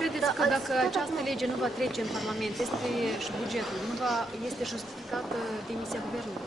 credeți Da, că ați dacă tot această acum- lege nu va trece în Parlament este și bugetul, nu va, este justificată demisia guvernului?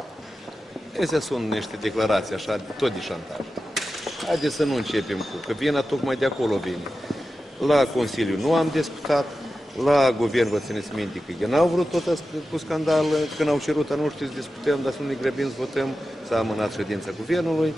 Astea sunt niște declarații așa, tot de șantaj. Haideți să nu începem cu, că vina tocmai de acolo vine. La Consiliu nu am discutat, la Guvern vă țineți minte că ei n-au vrut tot asta cu scandal, când au cerut anul știu să discutăm, dar să nu ne grăbim să votăm, s-a amânat ședința Guvernului,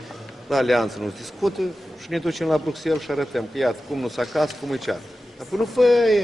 la Alianță nu se discută și ne ducem la Bruxelles și arătăm că iată cum nu s acasă, cum e ceartă. Dar păi nu fă,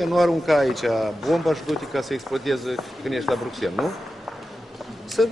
nu arunca aici bomba și du-te ca să explodeze când ești la Bruxelles, nu? să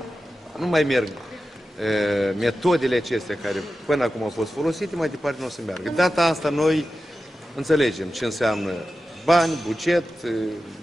nu mai merg e, metodele acestea care până acum au fost folosite, mai departe nu o să meargă. Data asta noi înțelegem ce înseamnă bani, buget, e,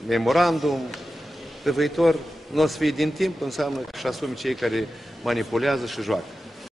memorandum, pe viitor nu o să fie din timp, înseamnă că și asumi cei care manipulează și joacă.